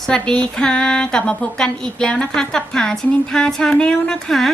สวัสดีค่ะ กลับมาพบกันอีกแล้วนะคะ กับฐานชนินทาชาแนลนะคะ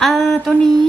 เอ่อตัวนี้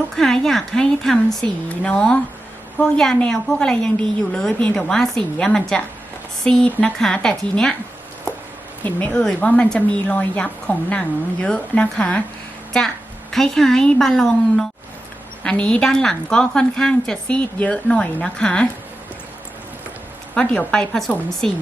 ลูกค้าอยากให้ทำสีเนาะพวกยาแนวพวกอะไรยังดีอยู่เลย เพียงแต่ว่าสีมันจะซีดนะคะ แต่ทีเนี้ยเห็นไหมเอ่ยว่ามันจะมีรอยยับของหนังเยอะนะคะ จะคล้ายๆบาลองเนาะอันนี้ด้านหลังก็ค่อนข้างจะซีดเยอะหน่อยนะคะก็เดี๋ยวไปผสมสี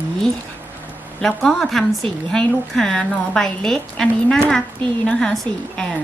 แล้วก็ทำสีให้ลูกค้าเนาะใบเล็ก อันนี้น่ารักดีนะคะสีแอบ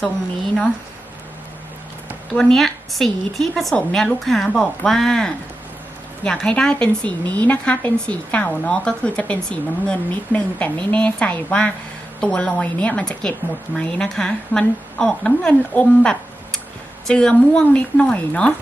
ทรงนี้เนาะตัวเนี้ยสีที่ผสมเนี่ยลูกค้าบอกว่า อยากให้ได้เป็นสีนี้นะคะ เป็นสีเก่าเนาะก็คือจะเป็นสีน้ำเงินนิดนึง แต่ไม่แน่ใจว่าตัวรอยเนี่ยมันจะเก็บหมดไหมนะคะ มันออกน้ำเงินอมแบบเจือม่วงนิดหน่อยเนาะ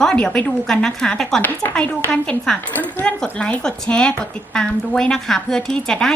ก็เดี๋ยวไปดูกันนะคะ แต่ก่อนที่จะไปดูกันเก่งฝากเพื่อนๆกดไลค์กดแชร์ กดติดตามด้วยนะคะ เพื่อที่จะได้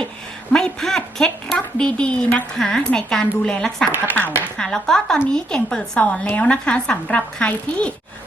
ไม่พลาดเคล็ดลับดีๆนะคะ ในการดูแลรักษากระเป๋านะคะ แล้วก็ตอนนี้เก่งเปิดสอนแล้วนะคะสำหรับใครที่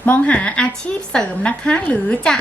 มองหาอาชีพเสริมนะคะ หรือจะ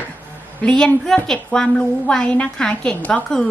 เรียนเพื่อเก็บความรู้ไว้นะคะ เก่งก็คือ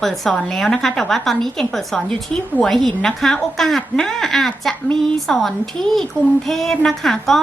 เปิดสอนแล้วนะคะ แต่ว่าตอนนี้เก่งเปิดสอนอยู่ที่หัวหินนะคะ โอกาสหน้าอาจจะมีสอนที่กรุงเทพนะคะ ก็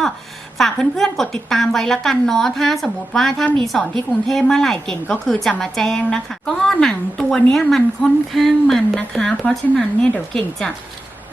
ฝากเพื่อนๆ กดติดตามไว้ล้วกันเนาะถ้าสมมติว่าถ้ามีสอนที่กรุงเทพเมื่อไหร่เก่งก็คือจะมาแจ้งนะคะ ก็หนังตัวเนี้ยมันค่อนข้างมันนะคะ เพราะฉะนั้นเนี่ยเดี๋ยวเก่งจะ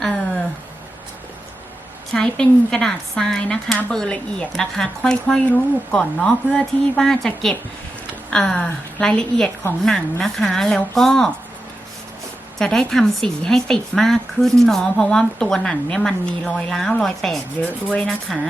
เอ่อใช้เป็นกระดาษทรายนะคะ เบอร์ละเอียดนะคะ ค่อยๆรูปก่อนเนาะเพื่อที่ว่าจะเก็บรายละเอียดของหนังนะคะ แล้วก็จะได้ทำสีให้ติดมากขึ้นเนาะเพราะว่าตัวหนังเนี่ยมันมีรอยร้าวรอยแตกเยอะด้วยนะคะ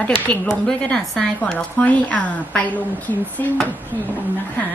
ก็เดี๋ยวเก่งลงด้วยกระดาษทรายก่อน แล้วค่อยอไปลงคิมซิ่งอีกทีนึงนะคะ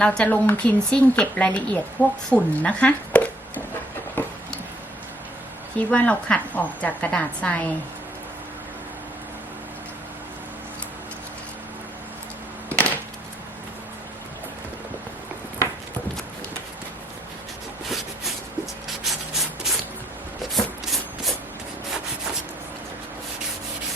เราจะลงคินซิ่งเก็บรายละเอียดพวกฝุ่นนะคะ ที่ว่าเราขัดออกจากกระดาษทราย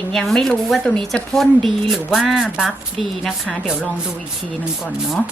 เก่งยังไม่รู้ว่าตัวนี้จะพ่นดีหรือว่าบัฟดีนะคะ เดี๋ยวลองดูอีกทีหนึ่งก่อนเนาะ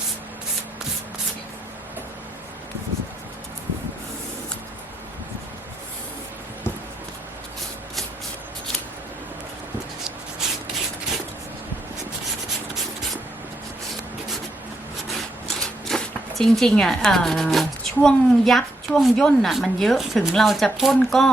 จริงๆอะเอ่อช่วงยับช่วงย่นอะ มันเยอะถึงเราจะพ่นก็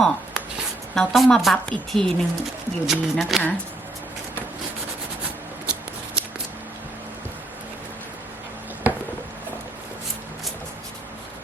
เราต้องมาบัฟอีกทีหนึ่ง อยู่ดีนะคะ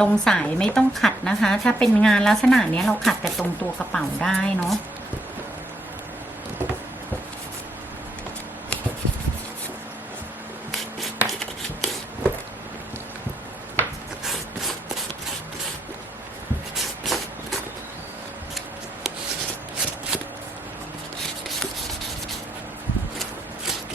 ตรงสายไม่ต้องขัดนะคะ ถ้าเป็นงานลักษณะนี้เราขัดแต่ตรงตัวกระเป๋าได้เนาะ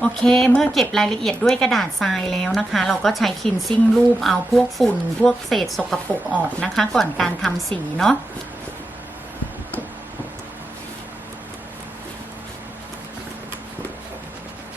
โอเค เมื่อเก็บรายละเอียดด้วยกระดาษทรายแล้วนะคะ เราก็ใช้คินซิ่งรูปเอาพวกฝุ่น พวกเศษสกปรกออกนะคะ ก่อนการทำสีเนาะ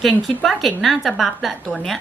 เก่งคิดว่าเก่งน่าจะบัฟแหละตัวเนี้ย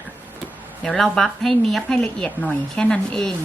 เดี๋ยวเราบัฟให้เนี้ยบให้ละเอียดหน่อยแค่นั้นเอง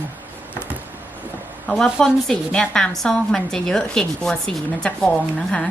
เพราะว่าพ่นสีเนี่ยตามซอกมันจะเยอะเก่งกลัวสีมันจะกองนะคะ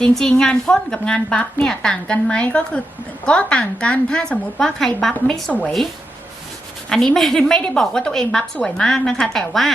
จริง ๆ งานพ่นกับงานบัฟเนี่ยต่างกันไหมก็คือ ก็ต่างกันถ้าสมมุติว่าใครบัฟไม่สวย อันนี้ไม่ได้ไม่ได้บอกว่าตัวเองบัฟสวยมากนะคะ แต่ว่า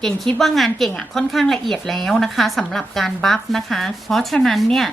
เก่งคิดว่างานเก่งอะค่อนข้างละเอียดแล้วนะคะสำหรับการบัฟนะคะ เพราะฉะนั้นเนี่ย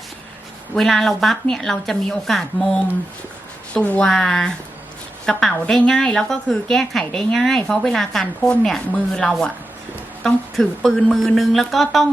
เวลาเราบัฟเนี่ยเราจะมีโอกาสมองตัวกระเป๋าได้ง่าย แล้วก็คือแก้ไขได้ง่าย เพราะเวลาการพ่นเนี่ยมือเราอะต้องถือปืนมือนึงแล้วก็ต้อง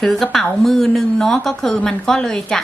ถือกระเป๋ามือนึงเนาะก็คือมันก็เลยจะ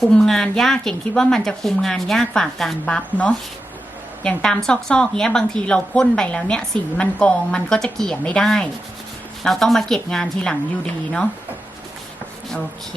คุมงานยากเก่งคิดว่ามันจะคุมงานยากฝากการบัฟเนาะอย่างตามซอกๆเนี้ยบางทีเราพ่นไปแล้วเนี่ย สีมันกองมันก็จะเกลี่ยไม่ได้ เราต้องมาเก็บงานทีหลังอยู่ดีเนาะโอเค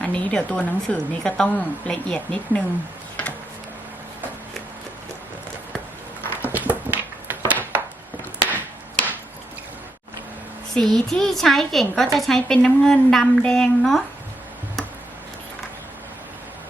อันนี้เดี๋ยวตัวหนังสือนี้ก็ต้องละเอียดนิดนึง สีที่ใช้เก่งก็จะใช้เป็นน้ำเงินดำแดงเนาะ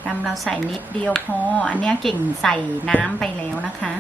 ดำเราใส่นิดเดียวพอ อันเนี้ยเก่งใส่น้ำไปแล้วนะคะ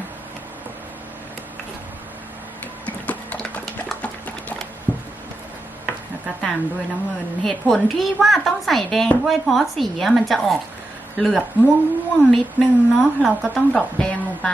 แล้วก็ตามด้วยน้ำเงิน เหตุผลที่ว่าต้องใส่แดงด้วยเพราะสีมันจะออกเหลือบม่วงๆนิดนึงเนาะ เราก็ต้องดรอปแดงลงไป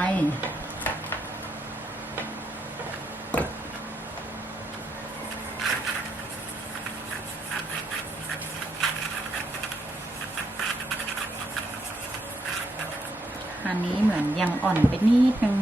อันนี้เหมือนยังอ่อนไปนิดนึง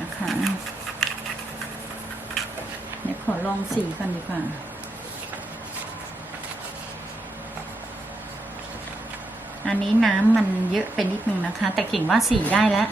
นะคะเดี๋ยวขีกันดีกว่า อันนี้น้ำมันเยอะไปนิดนึงนะคะ แต่เก่งว่าสีได้แล้ว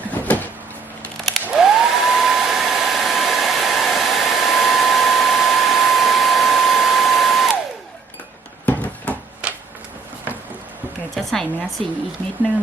เดี๋ยวจะใส่เนื้อสีอีกนิดนึง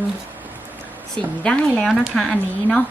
สีได้แล้วนะคะ อันนี้เนาะ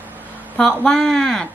เพราะว่า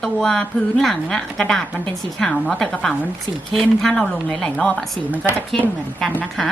ตัวพื้นหลังอะกระดาษมันเป็นสีขาวเนาะแต่กระเป๋ามันสีเข้ม ถ้าเราลงหลายๆรอบอะสีมันก็จะเข้มเหมือนกันนะคะ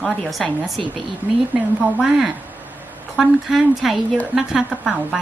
ก็เดี๋ยวใส่เนื้อสีไปอีกนิดนึง เพราะว่าค่อนข้างใช้เยอะนะคะ กระเป๋าใบ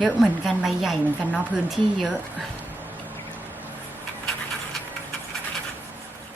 เยอะเหมือนกันใบใหญ่เหมือนกันเนาะพื้นที่เยอะ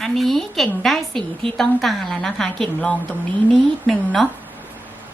อันนี้เก่งได้สีที่ต้องการแล้วนะคะ เก่งลองตรงนี้นิดนึงเนาะ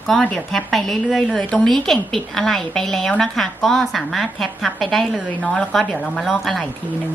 ก็เดี๋ยวแท็บไปเรื่อยๆเลย ตรงนี้เก่งปิดอะไหล่ไปแล้วนะคะ ก็สามารถแท็บทับไปได้เลยเนาะแล้วก็เดี๋ยวเรามาลอกอะไหล่ทีหนึ่ง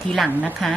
ทีหลังนะคะ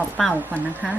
อเป่าก่อนนะคะ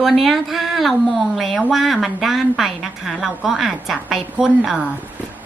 ตัวเนี้ยถ้าเรามองแล้วว่ามันด้านไปนะคะ เราก็อาจจะไปพ่นเอ่อ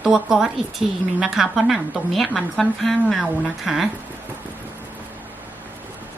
ตัวก๊อซอีกทีหนึ่งนะคะ เพราะหนังตรงเนี้ยมันค่อนข้างเงานะคะ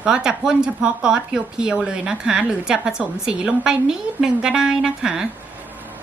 ก็จะพ่นเฉพาะก๊อซเพียวๆเลยนะคะ หรือจะผสมสีลงไปนิดนึงก็ได้นะคะ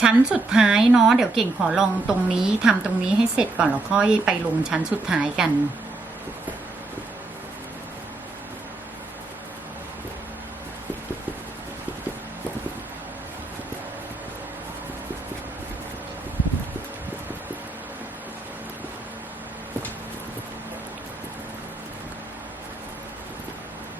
ชั้นสุดท้ายเนาะเดี๋ยวเก่งขอลองตรงนี้ทำตรงนี้ให้เสร็จก่อนแล้วค่อยไปลงชั้นสุดท้ายกัน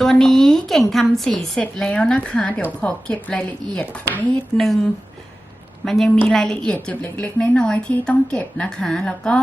ตัวนี้เก่งทำสีเสร็จแล้วนะคะ เดี๋ยวขอเก็บรายละเอียดนิดนึง มันยังมีรายละเอียดจุดเล็ก ๆ น้อยๆที่ต้องเก็บนะคะ แล้วก็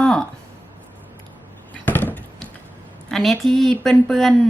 อันนี้ที่เปื้อนๆ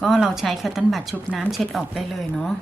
ก็เราใช้คัตตันบัตชุบน้ำเช็ดออกได้เลยเนาะ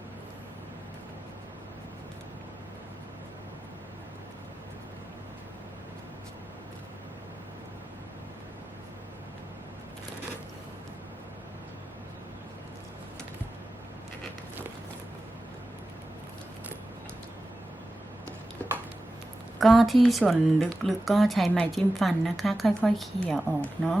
ก็ที่ส่วนลึกๆก็ใช้ไม้จิ้มฟันนะคะ ค่อยๆเขี่ยออกเนาะ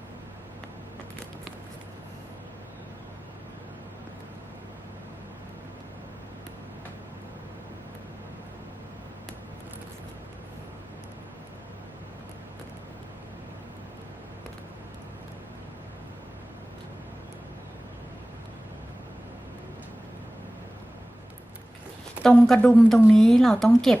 ตรงกระดุมตรงนี้เราต้องเก็บ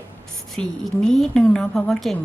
สีอีกนิดนึงเนาะเพราะว่าเก่ง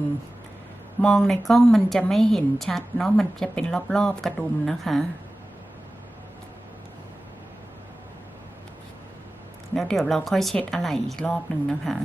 มองในกล้องมันจะไม่เห็นชัดเนาะมันจะเป็นรอบๆกระดุมนะคะ แล้วเดี๋ยวเราค่อยเช็ดอะไรอีกรอบหนึ่งนะคะ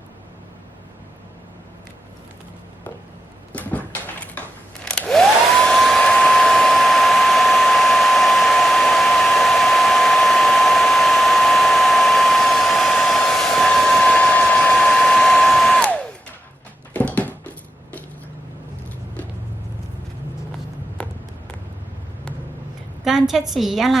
เช็ดสีอะไร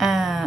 เอ่อ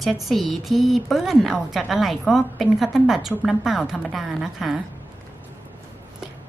เช็ดสีที่เปื้อนออกจากอะไหล่ก็เป็นคัตเตันบัตชุบน้ำเปล่าธรรมดานะคะ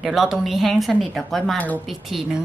เดี๋ยวรอตรงนี้แห้งสนิทแล้วก็มาลบอีกทีนึง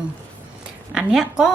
อันเนี้ยก็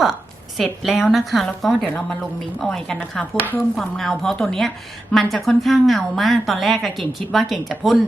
เสร็จแล้วนะคะ แล้วก็เดี๋ยวเรามาลงมิ้งออยกันนะคะเพื่อเพิ่มความเงา เพราะตัวเนี้ยมันจะค่อนข้างเงามากตอนแรกอะเก่งคิดว่าเก่งจะพ่น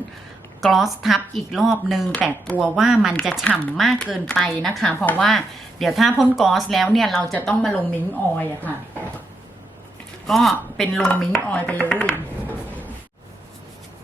กลอสทับอีกรอบนึง แต่กลัวว่ามันจะฉ่ำมากเกินไปนะคะ เพราะว่าเดี๋ยวถ้าพ่นกลอสแล้วเนี่ยเราจะต้องมาลงมิ้งออยอะค่ะ ก็เป็นลงมิ้งออยไปเลย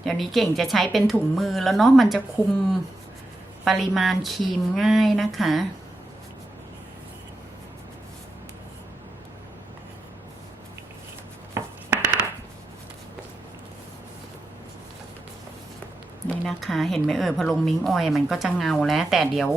เดี๋ยวนี้เก่งจะใช้เป็นถุงมือแล้วเนาะมันจะคุมปริมาณครีมง่ายนะคะ นะคะ เห็นไหมเอ่ยพอลงมิ้งออยมันก็จะเงาแล้ว แต่เดี๋ยว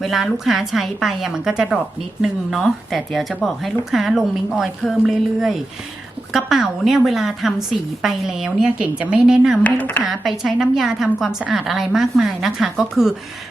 เวลาลูกค้าใช้ไปอะมันก็จะดรอปนิดนึงเนาะแต่เดี๋ยวจะบอกให้ลูกค้าลงมิ้งออยเพิ่มเรื่อยๆ กระเป๋าเนี่ยเวลาทำสีไปแล้วเนี่ยเก่งจะไม่แนะนำให้ลูกค้าไปใช้น้ำยาทำความสะอาดอะไรมากมายนะคะ ก็คือ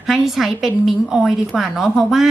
ให้ใช้เป็นมิ้งออยดีกว่าเนาะเพราะว่า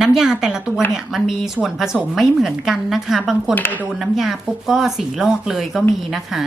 น้ำยาแต่ละตัวเนี่ยมันมีส่วนผสมไม่เหมือนกันนะคะ บางคนไปโดนน้ำยาปุ๊บก็สีลอกเลยก็มีนะคะ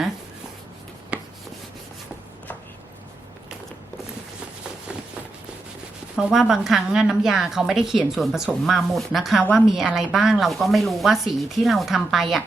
เพราะว่าบางครั้งน้ำยาเขาไม่ได้เขียนส่วนผสมมาหมดนะคะ ว่ามีอะไรบ้างเราก็ไม่รู้ว่าสีที่เราทำไปอะ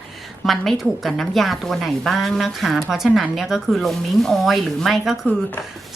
มันไม่ถูกกับน้ำยาตัวไหนบ้างนะคะ เพราะฉะนั้นเนี่ยก็คือลงมิ้งออยหรือไม่ก็คือ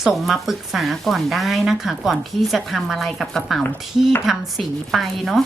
ส่งมาปรึกษาก่อนได้นะคะ ก่อนที่จะทำอะไรกับกระเป๋าที่ทำสีไปเนาะ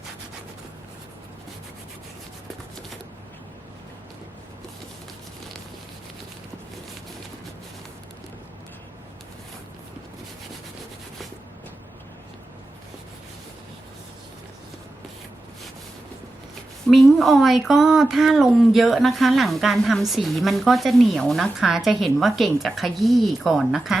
มิ้งออยก็ถ้าลงเยอะนะคะ หลังการทำสีมันก็จะเหนียวนะคะ จะเห็นว่าเก่งจะขยี้ก่อนนะคะ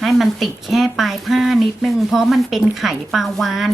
ให้มันติดแค่ปลายผ้านิดนึง เพราะมันเป็นไข่ปลาวาน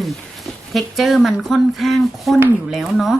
เท็กเจอร์มันค่อนข้างข้นอยู่แล้วเนาะ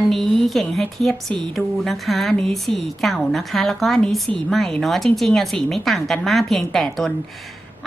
อันนี้เก่งให้เทียบสีดูนะคะ อันนี้สีเก่านะคะ แล้วก็อันนี้สีใหม่เนาะจริง ๆอะสีไม่ต่างกันมากเพียงแต่ตัว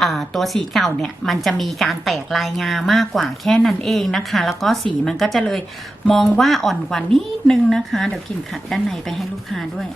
อ่าตัวสีเก่าเนี่ยมันจะมีการแตกลายงามากกว่าแค่นั้นเองนะคะ แล้วก็สีมันก็จะเลยมองว่าอ่อนกว่านิดนึงนะคะ เดี๋ยวกิ่งขัดด้านในไปให้ลูกค้าด้วย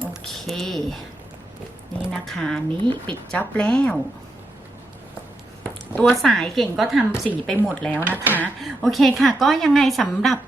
โอเค นี่นะคะนนี้ปิดจ็อบแล้ว ตัวสายเก่งก็ทำสีไปหมดแล้วนะคะ โอเคค่ะ ก็ยังไงสำหรับ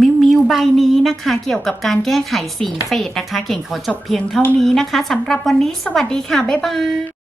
มิวมิวใบนี้นะคะ เกี่ยวกับการแก้ไขสีเฟดนะคะ เก่งขอจบเพียงเท่านี้นะคะสำหรับวันนี้สวัสดีค่ะ บ๊ายบาย